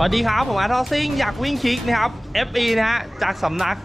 สวัสดีครับ ผมอาร์ทอซิ่งอยากวิ่งคิกนะครับ FE นะฮะ จากสำนัก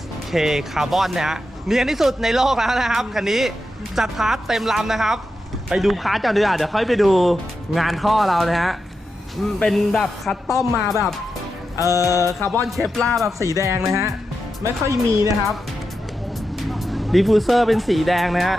SK Carbon นะฮะเนียนที่สุดในโลกแล้วนะครับ คันนี้จัดพาร์ทเต็มลำนะครับ ไปดูพาร์ทก่อนดีกว่าเดี๋ยวค่อยไปดูงานท่อเรานะฮะเป็นแบบคัสตอมมาแบบ เอ่อคาร์บอนเชฟล่าแบบสีแดงนะฮะ ไม่ค่อยมีนะครับดิฟฟูเซอร์เป็นสีแดงนะฮะ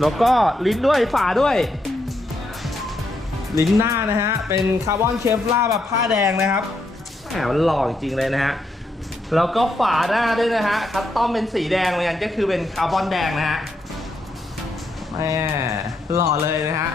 แล้วก็ลิ้นด้วยฝาด้วย ลิ้นหน้านะฮะ เป็นคาร์บอนเชฟล่าแบบผ้าแดงนะครับแหมมันหล่อจริงๆเลยนะฮะ แล้วก็ฝาหน้าด้วยนะฮะ คัสตอมเป็นสีแดงเหมือนกันก็คือเป็นคาร์บอนแดงนะฮะแหมหล่อเลยนะฮะ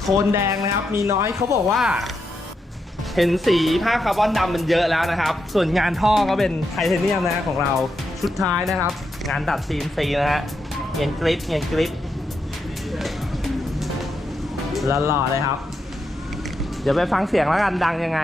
โทนแดงนะครับ มีน้อยเขาบอกว่า เห็นสีผ้าคาร์บอนดำมันเยอะแล้วนะครับ ส่วนงานท่อก็เป็นไทเทเนียมนะฮะของเราชุดท้ายนะครับ งานดัด CNC นะฮะเงียนกริปเงียนกริปหล่อๆเลยครับ เดี๋ยวไปฟังเสียงแล้วกันดังยังไง